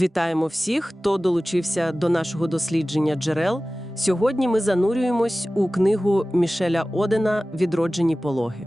Вітаємо всіх, хто долучився до нашого дослідження джерел. Сьогодні ми занурюємось у книгу Мішеля Одена Відроджені пологи.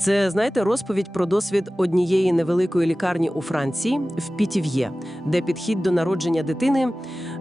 Це, знаєте, розповідь про досвід однієї невеликої лікарні у Франції в Пітів'є, де підхід до народження дитини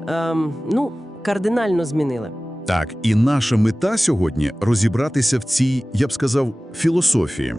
ем, ну, кардинально змінили. Так, і наша мета сьогодні розібратися в цій, я б сказав, філософії.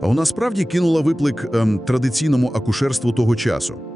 Вона справді кинула виклик ем, традиційному акушерству того часу.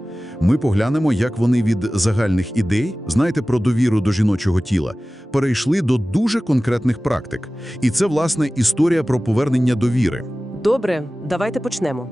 Ми поглянемо, як вони від загальних ідей, знаєте, про довіру до жіночого тіла, перейшли до дуже конкретних практик. І це, власне, історія про повернення довіри. Добре, давайте почнемо.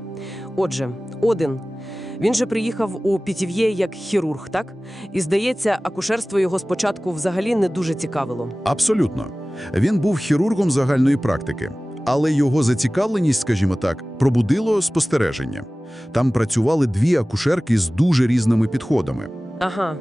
Отже, Один. Він же приїхав у Пітів'є як хірург, так? І здається, акушерство його спочатку взагалі не дуже цікавило. Абсолютно. Він був хірургом загальної практики, але його зацікавленість, скажімо так, пробудило спостереження. Там працювали дві акушерки з дуже різними підходами. Ага.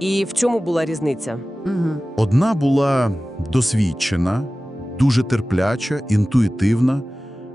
І в чому була різниця? Угу. Одна була досвідчена, дуже терпляча, інтуїтивна,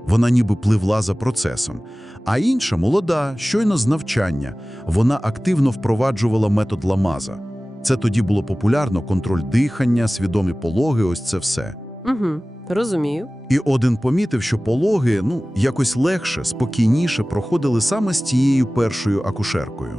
вона ніби пливла за процесом. А інша молода, щойно з навчання, вона активно впроваджувала метод Ламаза. Це тоді було популярно, контроль дихання, свідомі пологи, ось це все. Угу, розумію. І один помітив, що пологи, ну, якось легше, спокійніше проходили саме з тією першою акушеркою,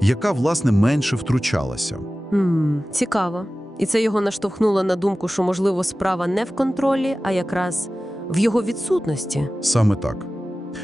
яка, власне, менше втручалася. Хм, цікаво. І це його наштовхнуло на думку, що, можливо, справа не в контролі, а якраз в його відсутності. Саме так.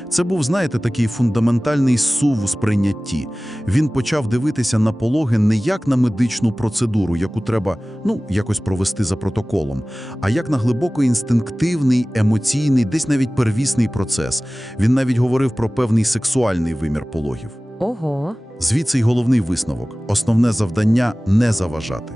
Це був, знаєте, такий фундаментальний сув у сприйнятті. Він почав дивитися на пологи не як на медичну процедуру, яку треба, ну, якось провести за протоколом, а як на глибоко інстинктивний, емоційний, десь навіть первісний процес. Він навіть говорив про певний сексуальний вимір пологів. Ого. Звідси й головний висновок – основне завдання – не заважати.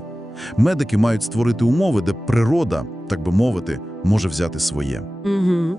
Медики мають створити умови, де природа, так би мовити, може взяти своє. Угу.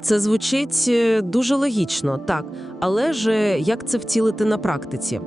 Це звучить е, дуже логічно, так. Але ж е, як це втілити на практиці?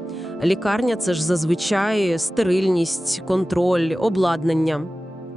Лікарня це ж зазвичай стерильність, контроль, обладнання.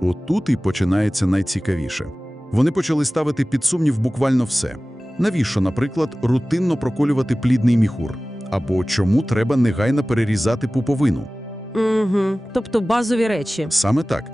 Отут і починається найцікавіше. Вони почали ставити під сумнів буквально все. Навіщо, наприклад, рутинно проколювати плідний міхур? Або чому треба негайно перерізати пуповину? Угу. Тобто базові речі. Саме так.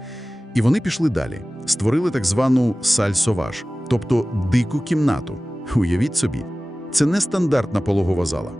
І вони пішли далі. Створили так звану саль-соваж, тобто дику кімнату. Уявіть собі, це не стандартна пологова зала.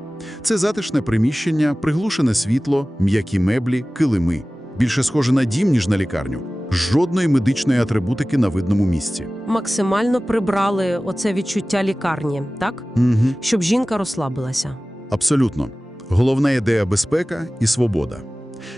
Це затишне приміщення, приглушене світло, м'які меблі, килими. Більше схоже на дім, ніж на лікарню. Жодної медичної атрибутики на видному місці. Максимально прибрали оце відчуття лікарні, так? Угу. Щоб жінка розслабилася. Абсолютно. Головна ідея – безпека і свобода.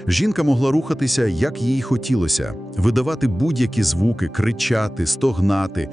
Жінка могла рухатися, як їй хотілося, видавати будь-які звуки, кричати, стогнати.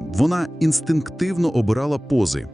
Вона інстинктивно обирала пози.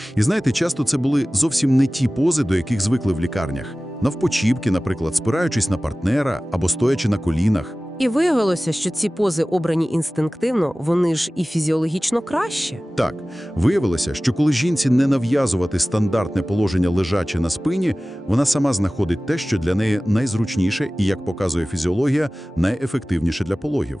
І знаєте, часто це були зовсім не ті пози, до яких звикли в лікарнях. Навпочіпки, наприклад, спираючись на партнера або стоячи на колінах. І виявилося, що ці пози обрані інстинктивно, вони ж і фізіологічно краще. Так, виявилося, що коли жінці не нав'язувати стандартне положення лежачи на спині, вона сама знаходить те, що для неї найзручніше і, як показує фізіологія, найефективніше для пологів.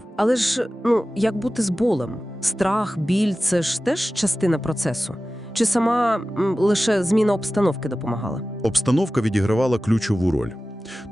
Але ж, ну, як бути з болем? Страх, біль це ж теж частина процесу. Чи сама м, лише зміна обстановки допомагала? Обстановка відігравала ключову роль.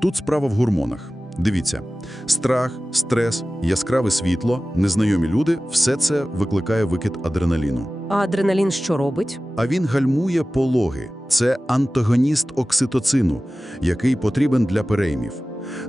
Тут справа в гормонах. Дивіться, страх, стрес, яскраве світло, незнайомі люди – все це викликає викид адреналіну. А адреналін що робить? А він гальмує пологи. Це антагоніст окситоцину, який потрібен для переймів.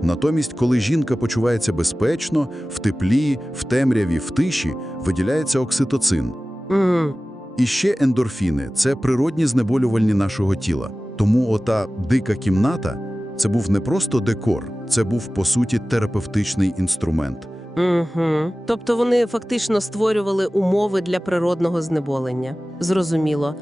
Натомість, коли жінка почувається безпечно, в теплі, в темряві, в тиші, виділяється окситоцин. М, І ще ендорфіни – це природні знеболювальні нашого тіла. Тому ота дика кімната – це був не просто декор, це був, по суті, терапевтичний інструмент. Угу. Тобто вони фактично створювали умови для природного знеболення. Зрозуміло.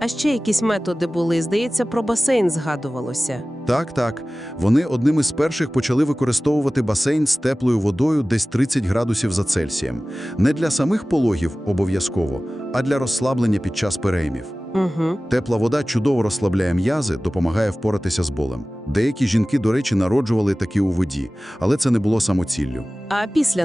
А ще якісь методи були. Здається, про басейн згадувалося. Так, так. Вони одним із перших почали використовувати басейн з теплою водою десь 30 градусів за Цельсієм. Не для самих пологів обов'язково, а для розслаблення під час переймів. Угу. Тепла вода чудово розслабляє м'язи, допомагає впоратися з болем. Деякі жінки, до речі, народжували таки у воді, але це не було самоціллю. А після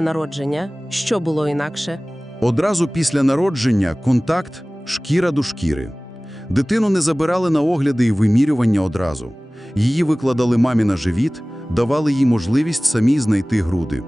народження що було інакше? Одразу після народження контакт шкіра до шкіри. Дитину не забирали на огляди і вимірювання одразу. Її викладали мамі на живіт, давали їй можливість самій знайти груди.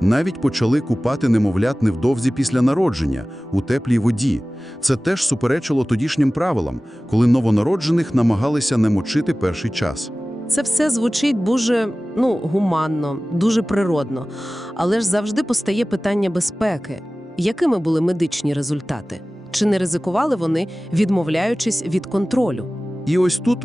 Навіть почали купати немовлят невдовзі після народження у теплій воді. Це теж суперечило тодішнім правилам, коли новонароджених намагалися не мочити перший час. Це все звучить дуже ну, гуманно, дуже природно. Але ж завжди постає питання безпеки. Якими були медичні результати? Чи не ризикували вони, відмовляючись від контролю? І ось тут,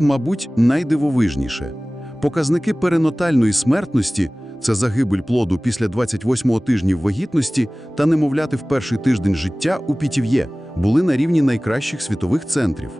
мабуть, найдивовижніше. Показники перинатальної смертності – це загибель плоду після 28-го тижнів вагітності та немовляти в перший тиждень життя у Пітів'є – були на рівні найкращих світових центрів.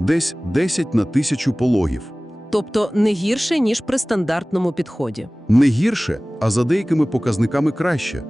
Десь 10 на тисячу пологів. Тобто не гірше, ніж при стандартному підході. Не гірше, а за деякими показниками краще.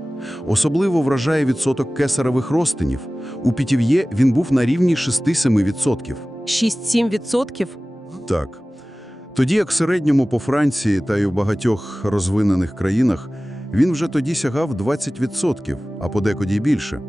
Особливо вражає відсоток кесаревих розтинів. У Пітів'є він був на рівні 6-7%. 6-7%? Так. Тоді як в середньому по Франції та й у багатьох розвинених країнах він вже тоді сягав 20%, а подекуди й більше.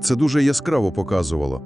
Це дуже яскраво показувало.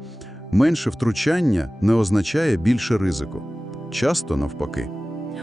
Менше втручання не означає більше ризику. Часто навпаки.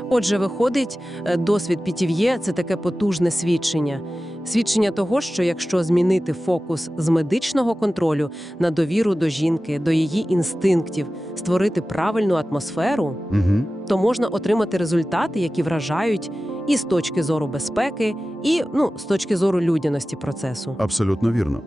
Отже, виходить, е, досвід Пітів'є – це таке потужне свідчення. Свідчення того, що якщо змінити фокус з медичного контролю на довіру до жінки, до її інстинктів, створити правильну атмосферу, Угу. то можна отримати результати, які вражають і з точки зору безпеки, і ну, з точки зору людяності процесу. Абсолютно вірно.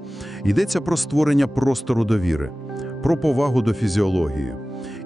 Йдеться про створення простору довіри, про повагу до фізіології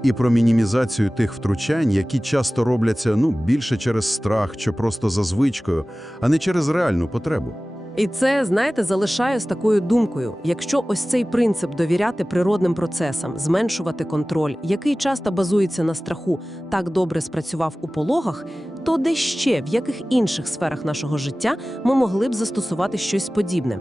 і про мінімізацію тих втручань, які часто робляться ну, більше через страх чи просто за звичкою, а не через реальну потребу. І це, знаєте, залишаю з такою думкою: якщо ось цей принцип довіряти природним процесам, зменшувати контроль, який часто базується на страху, так добре спрацював у пологах, то де ще, в яких інших сферах нашого життя ми могли б застосувати щось подібне,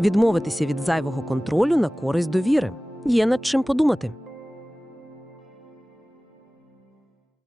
відмовитися від зайвого контролю на користь довіри? Є над чим подумати.